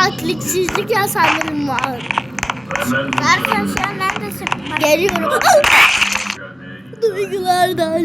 saatliksizlik ya sanırım var. Zaten şu an neredesin? Bak. Geliyorum. Duygulardan.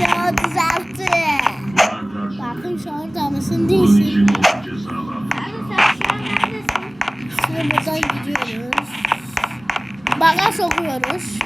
Ya düzeltti. Bakın şu anda mısın değilsin. An? Şimdi buradan gidiyoruz. Baga sokuyoruz.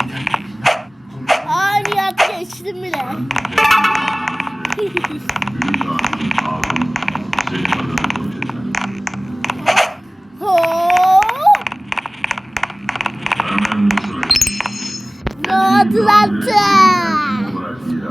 Aa Nihat'ı geçtim bile.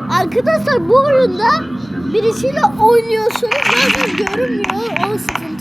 Arkadaşlar bu oyunda birisiyle oynuyorsunuz bazen görünmüyor. O sıkıntı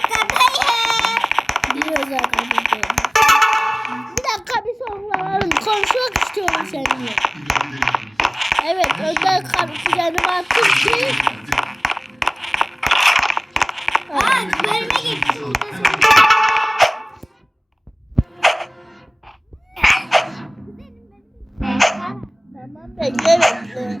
bekle bekle.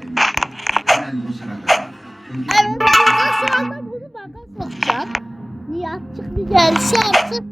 Evet, burada şu anda bunu baka sokacak. Nihat çık bir gelse artık.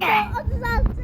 Ya, otuz altı.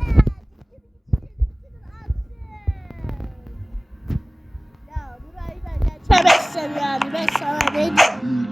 Ya burayı da geçemezsin yani ben sana ne diyeyim.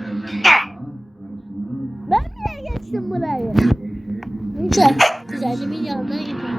Ben niye geçtim burayı? Neyse, güzelce bir yanına gidin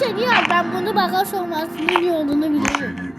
Neyse Nihat ben bunu bana sokmasının yolunu biliyorum.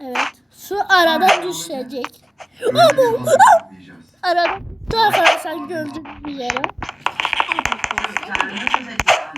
Evet. Su aradan düşecek. Ama aradan düştü arkadaşlar gördüğünüz üzere.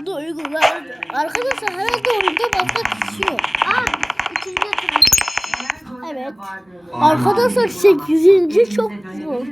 Duygular. Arkadaşlar herhalde oyunda başka kişi yok. Evet. Arkadaşlar 8. çok zor.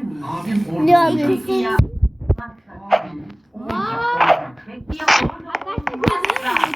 Yani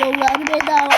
yolları bedava.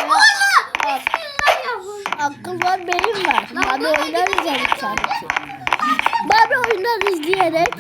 Akıl var beyin var. Bana oyunlar izledik sadece. Bana oyunlar izleyerek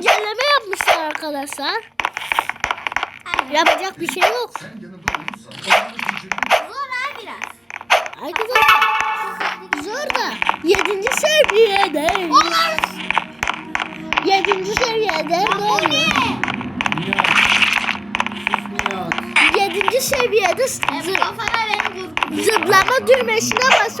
zıplama düğmesine basmanız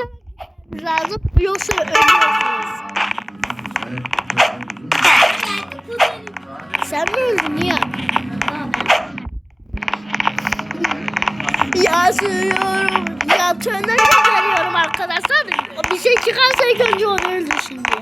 lazım yoksa ölüyorsunuz. Sen mi öldün ya? Yazıyorum. Ya tönler gönderiyorum arkadaşlar. Bir şey çıkarsa ilk önce onu öldürsün diye.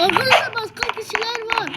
Arkadaşlar başka kişiler var.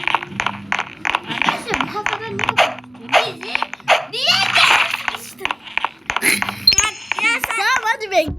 Tamam hadi bekle.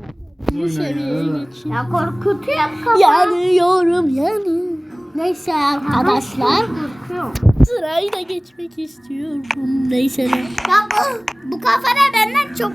Bu seviyeye geçeyim. Ya korkutuyor kafa. Yanıyorum yanıyorum. Neyse arkadaşlar. Korkuyorum. Sırayı da geçmek istiyorum. Neyse ne. Ya bu, bu kafana benden çok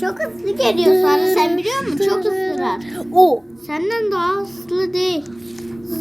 çok hızlı geliyor sonra sen biliyor musun? Çok hızlılar. O. Senden daha hızlı değil.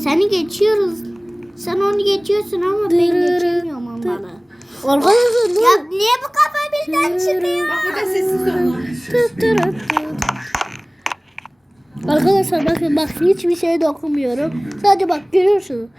Seni geçiyoruz. Sen onu geçiyorsun ama ben geçemiyorum onları. Arkadaşlar ne? Ya niye bu kafa birden çıkıyor? Burada sessiz. Arkadaşlar bakın bak hiçbir şey dokunmuyorum. Sadece bak görüyorsunuz.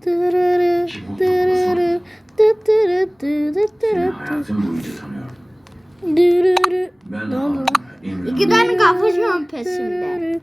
Tırırı, tırırı, tı tırı, tı tı tırı, tı. Hayatım boyunca tanıyorum. Dırırı, Ben Ne oldu? İki tane an peşimde.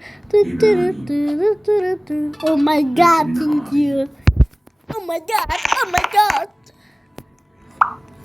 Oh my god thank you. Oh my god, oh my god.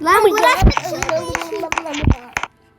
Lan çıkmış.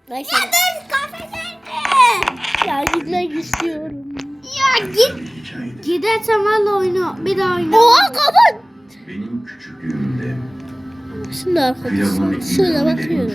Neyse. Ya dur kafa nerede? Ya gitmek istiyorum. Ya git. Gidersen valla oyna. Bir daha oyna. Oha kapat. Benim küçüklüğümde Şimdi arkadaşlar şöyle bakıyoruz.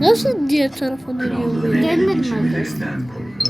Nasıl diğer tarafa dönüyor ya? Gelmedim arkadaşlar.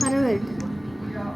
Para verdim.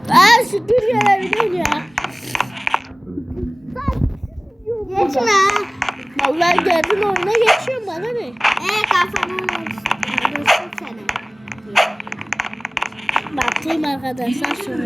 Aa süpürgeler ya. Geçme. Vallahi geldin oyuna geçiyorum bana ne? Ee kafana vursun seni. Bakayım arkadaşlar şunu.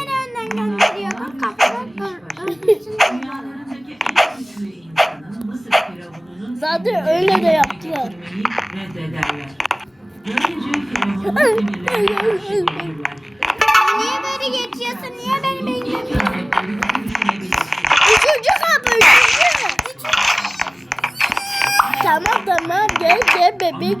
Bebek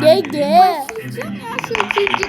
bebek. Gel. Sen ya şu ikinci.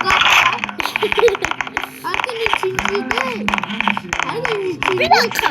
Bakın. Bir dakika.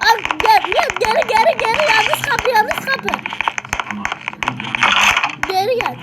Al, gel, gel, geri geri geri yanlış kapı yanlış kapı. Geri gel.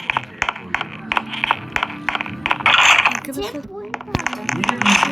Arkadaşlar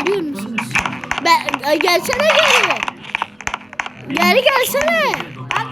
görüyor musunuz? Ben, e, gelsene geri. Geri gelsene. Bak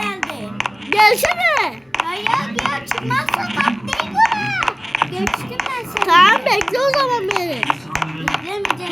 nerede? Gelsene. Ya çıkmazsa değil bura. Geçtim ben seni. Tamam bekle o zaman beni.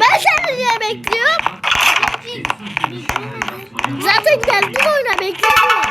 Ben seni niye bekliyorum? Zaten geldin oyuna beklemiyorum.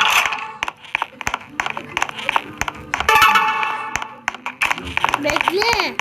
Bekle.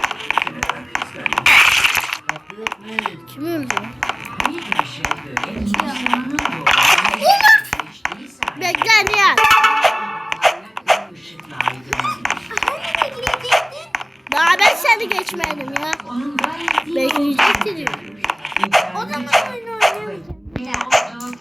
Kim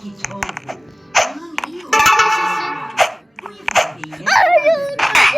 hiç oldu. Onun iyi olduğunu bu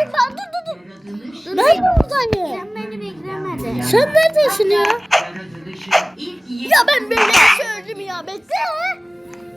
ifadeyi yaratılış Ben buradayım. Sen beni beklemedin. Sen neredesin ya? Ya ben böyle söyledim ya bekle.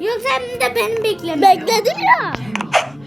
Yok sen de beni beklemedin. Bekledim ya.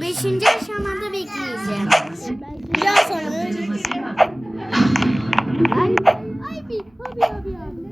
Beşinci aşamada bekleyeceğim. Ya sana. Ay, Ay bir abi abi abi.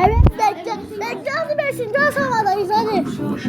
Evet bekle. Bekle hadi beşinci aşamadayız hadi. dur.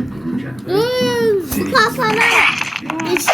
Bu kafana. Hiç.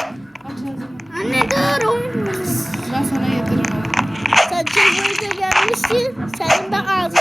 Anne dur. Ben sana yediririm. Sen çözümde gelmişsin. Senin ben ağzına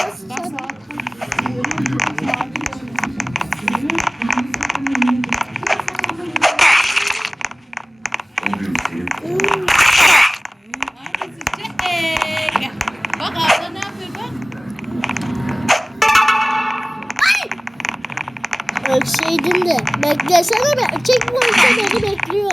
Beklesene be. Çek bu beni bekliyor.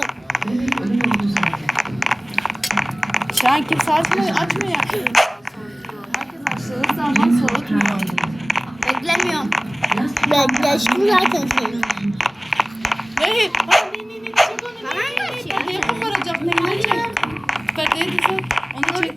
Şu an kimse açmıyor, açmıyor açtığı zaman soğutmuyor. Beklemiyorum. Bekleştim zaten seni. Hey, ne ne ne çek onu. Tamam mı? Perdeye koparacak ne ne çek. Perdeye düzelt. Onu çek.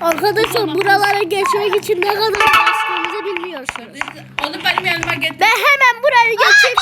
Arkadaşlar buralara geçmek için ne kadar bastığımızı bilmiyorsunuz. Onu benim yanıma getir. Ben hemen buraya geçip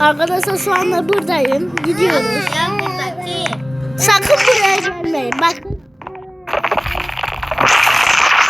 Arkadaşlar şu anda buradayım. Gidiyoruz. Ya. Sakın buraya gelmeyin. Bak.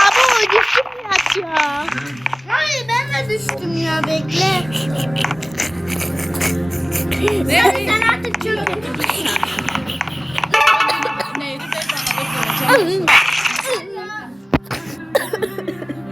Abo düştüm biraz ya. Hayır ben de düştüm ya bekle. Ne? Sen artık çöp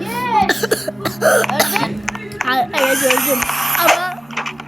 Yes. Öldün. Hayır, hayır öldüm.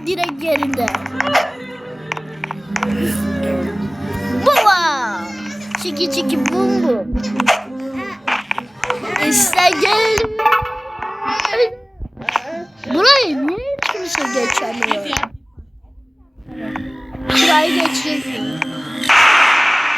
Direkt yerinde. Baba! Çiki çiki bum bum. İşte gel. Burayı niye kimse geçemiyor? Burayı geçeceksin.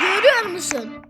Görüyor musun?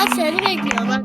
Ya seni bekliyorum hadi.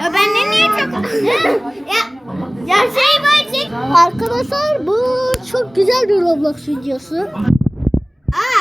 Ya benden niye çok... ya, ya şey böyle çek. Arkadaşlar bu çok güzel bir Roblox videosu.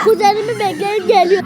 Kuzenimi bekleyin geliyor.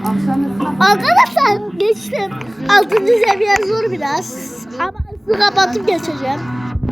Arkadaşlar geçtim. Altıncı seviye zor biraz. Ama hızlı kapatıp geçeceğim.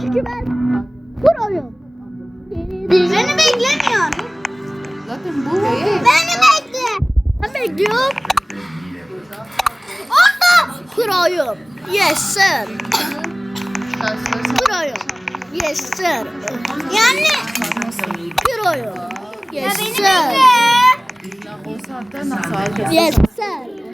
Çünkü ben proyum. Beni beklemiyor. Zaten bu. Beni bekle. Ben bekliyorum. Proyum. Yes sir. Proyum. Yes sir. Yani Proyum. ya Yes sir. Yes sir.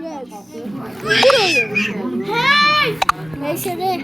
Yes. Proyum. Hey. Neyse ne?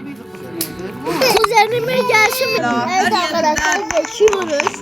Kuzenime gelsin? Evet arkadaşlar geçiyoruz.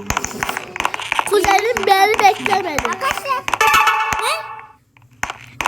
Kuzenim beni beklemedi. Arkadaşlar.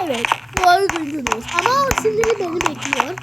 Evet doğru duydunuz. Ama o şimdi beni bekliyor.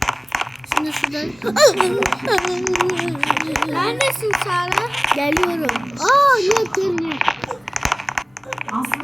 Şimdi şuradan. Neredesin Sara? Geliyorum. Aa yok geliyor.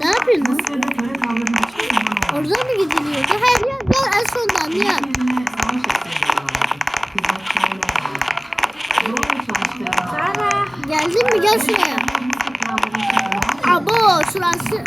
Ne yapıyorsun? Oradan mı gidiliyordu? Her yer gel en sondan ya. Sara. Geldin mi gel şuraya. Abo şurası.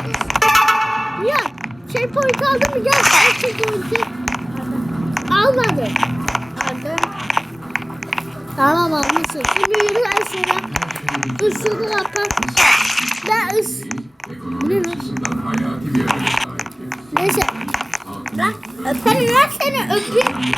Ya şey point aldın mı gel. Her şey pointi. Almadım. Tamam almışsın. Şimdi yürü en sonra. Isını kapat. Ben ıs... Ne lan? Neyse. Lan öperim lan seni öpeyim.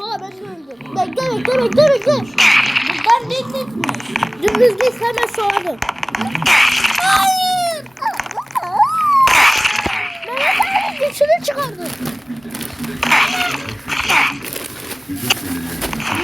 Oha ben öldüm. Bekle bekle bekle bekle. Buradan dik gitmiş. Dümdüz git hemen sorarım. Hayır. Çıkardı.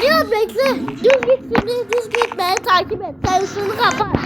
Ya bekle. Düz git düz, düz git beni takip et. Sen şunu kapat.